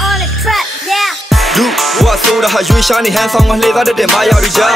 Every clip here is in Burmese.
on a truck, yeah. လူဘဝဆိုတာဟာရွေရှားနေဟန်ဆောင်ကလှည့်သားတဲ့မာယာရီချာ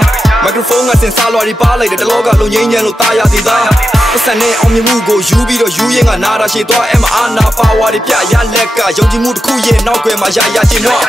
မိုက်ခရိုဖုန်းကစင်စားလွားရီပါလိုက်တဲ့တလောကလုံငိမ့်ညံလို့တာယာစီသားပတ်စံနဲ့အောင်မြင်မှုကိုယူပြီးတော့ယူရင်ကနာတာရှည်သွားအမအာနာပါဝါတွေပြရလက်ကယုံကြည်မှုတစ်ခုရဲ့နောက်ွယ်မှာရရချင်တော့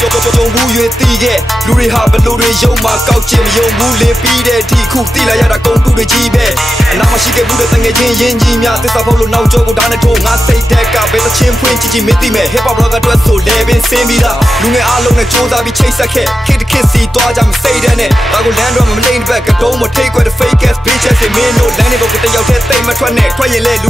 ကြောကြောကြောဘူးရွေတီးခဲ့လူတွေဟာဘလူတွေယုံမှာကောက်ချင်မယုံဘူးလေပြီးတဲ့ဒီခုတိလာရတာကုန်တူတွေကြီးပဲအနာမရှိခဲ့ဘူးတဲ့တငယ်ချင်းရင်းကြီးများသစ္စာဖို့လို့နောက်ကျောကိုဓာတ်နဲ့ထိုးငါစိတ်တက်ကဘယ်သချင်းဖွင့်ကြည့်ကြည့်မသိမဲ့ hip hop blogger အတွက်ဆို level ဆင်းပြီးသားလူငယ်အားလုံးနဲ့စူးစမ်းပြီးချိတ်ဆက်ခဲ့ kid kid စီသွားကြမစိတ်တဲ့နဲ့ဘာကို land တော့မလိမ့်ဘက်ကတုံးမထိတ်ခွဲတဲ့ fake ass bitches တွေမင်းတို့ land ကိုတယောက်တည်းတိတ်မထွက်နဲ့ထွက်ရင်လေလူ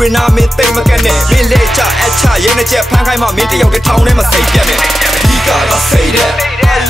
တွေနာမင်းတိတ်မကက်နဲ့မင်းလေချအချရဲနဲ့ချက်ဖမ်းခိုင်းမှမင်းတယောက်တည်းထောင်းထဲမှာစိတ်ပြတ်နဲ့အဓိကကစိတ်တဲ့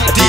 အဓိ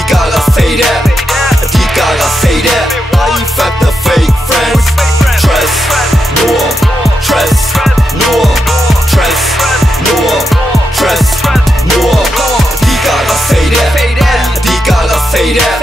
ကက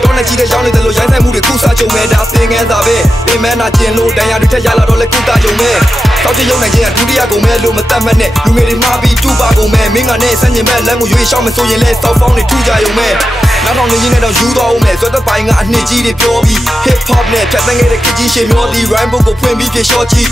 တော့နေကြည့်တဲ့ရောင်းနေတဲ့လိုရိုင်းဆိုင်မှုတွေခုစားကြုံမဲ့ဒါသင်ငန်းစာပဲပြင်မနာကျင်လို့တန်ရာတွေထက်ရလာတော့လဲကုတာကြုံမဲ့တောက်ချင်ရုံနိုင်ခြင်းကဒုတိယကုန်မဲ့လို့မတတ်မှတ်နဲ့လူငယ်တွေမှားပြီးတူပါကုန်မဲ့မင်းကနဲ့ဆန့်ကျင်မဲ့လမ်းကိုရွေးရှောင်းမဆိုရင်လဲစောက်ဖောင်းတွေထူကြရုံမဲ့နောက်တော့နေရင်းနဲ့တော့ယူတော့အောင်မဲ့ဆွတ်တဲ့ပိုင်းကအနှစ်ကြီးတွေပြောပြီး hip hop နဲ့ဖြတ်သန်းခဲ့တဲ့ခကြီးရှည်မျောသည် rhyme book ကိုဖွင့်ပြီးပြေလျှော့ကြည့်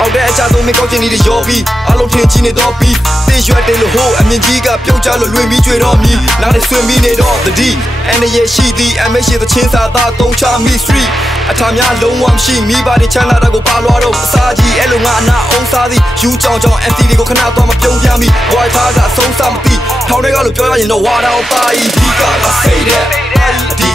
အောက်တဲ့အချသုံးမကောက်ချင်နေတဲ့ရောပြီးအလုံးထင်ကြီးနေတော့ပြီးတေးရွက်တယ်လို့ဟိုအမြင့်ကြီးကပြုတ်ကြလို့လွင်ပြီးကြွေတော့မြည်နောက်နဲ့ဆွင်ပြီးနေတော့တတိအန်ရရှိသည်အမရှိသချင်းစာသားသုံးချမီ street အထာများလုံးဝမရှိမိဘတွေချမ်းသာတာကိုပါလွားတော့အစာကြီးအဲ့လိုငါအနာအောင်စားသည်ယူကြောင်ကြောင် MC တွေကိုခဏတော့မပြုံးပြမိဝိုင်သားကအဆုံးစမသိထောင်းတွေကလို့ပြောရရင်တော့ဝါတော်ပါဤဒီက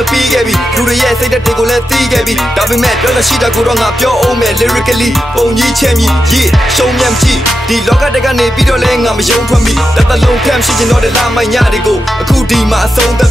လုံးလည်းပြီးခဲ့ပြီလူတွေရဲ့စိတ်ဓာတ်တွေကိုလည်းသိခဲ့ပြီဒါပေမဲ့ပြောတဲ့ရှိတာကိုတော့ငါပြောအောင်မယ် lyrically ပုံကြီးချက်မြည်ရေးရှုံးမြတ်ကြည့်ဒီလောကတက်ကနေပြီးတော့လဲငါမယုံထွက်မိတသက်လုံးခံရှိချင်တော့တဲ့လာမိုင်ညတွေကိုအခုဒီမှာအဆုံးသတ်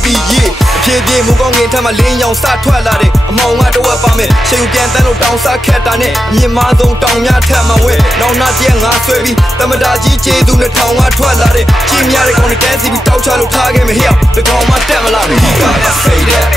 လေးပြေမူကောင်းငင်ထမ်းမှာလင်းရောင်စထွက်လာတဲ့အမောင်ကတဝက်ပါမယ်ရှေယူပြန်တန်းလို့တောင်းစားခက်တာနဲ့မြင်မဆုံးတောင်များထက်မှာဝဲနောင်နာတည့်ငါဆွဲပြီးတမတာကြီးကျေးသူနဲ့ထောင်ကထွက်လာတဲ့ကြည်များတဲ့ကောင်နဲ့တန်းစီပြီးတောက်ချလို့ထားခဲ့မယ်ဟေ့တကောင်မှတက်မလာဘူးဒီကက say that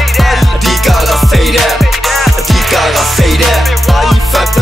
အဓိကက say that အဓိကက say that why you fat